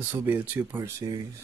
This will be a two part series.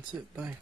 That's it. Bye.